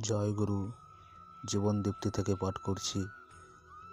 জয় গুরু, জীবন দীপ্তি থেকে পাঠ করছি।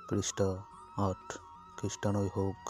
পৃষ্ঠা আট, খ্রিস্টানই হোক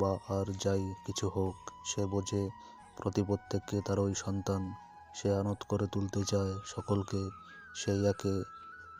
বা আর যাই কিছু হোক, সে বোঝে প্রতি প্রত্যেককে তারই সন্তান। সে আনত করে তুলতে চায় সকলকে সেই একে।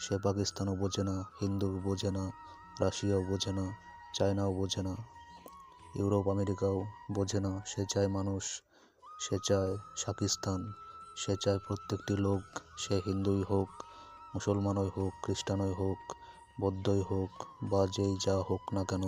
সে পাকিস্তানও বোঝে না হিন্দু বোঝে না, রাশিয়াও বোঝে না, চায়নাও বোঝে না। ইউরোপ, আমেরিকাও বোঝে না, সে চায় মানুষ, সে চায় পাকিস্তান সে চায় প্রত্যেকটি লোক, সে হিন্দুই হোক, মুসলমানই হোক, খ্রিস্টানই হোক, বৌদ্ধই হোক, বা যেই যা হোক না কেন,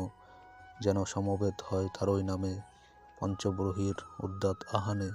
যেন সমবেত হয় তারই নামে পঞ্চব্রহীর উদ্যাত আহানে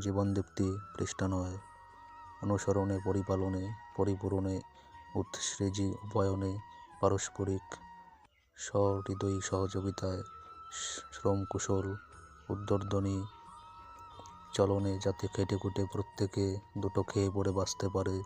জীবনদীপ্তি পৃষ্ঠা নয়, অনুসরণে, পরিপালনে, পরিপূরণে, উৎসৃজি, উপায়নে, পারস্পরিক, সহৃদয়ী সহযোগিতায় শ্রম কুশল উদ্যর্দনী চলনে যাতে খেটে খুটে প্রত্যেকে দুটো খেয়ে পড়ে বাঁচতে পারে।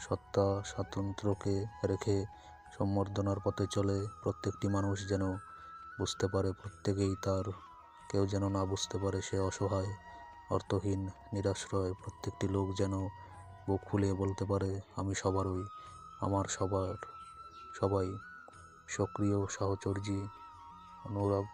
সত্তা স্বাতন্ত্র্যকে রেখে সম্বর্ধনার পথে চলে প্রত্যেকটি মানুষ যেন বুঝতে পারে প্রত্যেকেই তার, কেউ যেন না বুঝতে পারে সে অসহায়, অর্থহীন, নিরাশ্রয়। প্রত্যেকটি লোক যেন বুক খুলে বলতে পারে, আমি সবারই, আমার সবার, সবাই সক্রিয়, সাহচর্যী, অনুরাগ,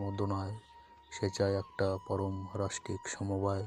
মদনায়। সে চায় একটা পরম রাষ্ট্রিক সমবায়,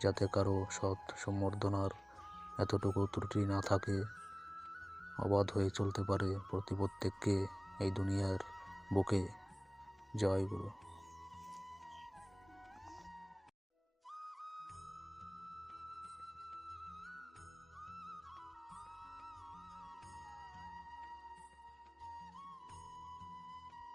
যাতে কারও সৎ সম্বর্ধনার এতটুকু ত্রুটি না থাকে। অবাধ হয়ে চলতে পারে প্রতি প্রত্যেককে এই দুনিয়ার বুকে। জয় গুরু।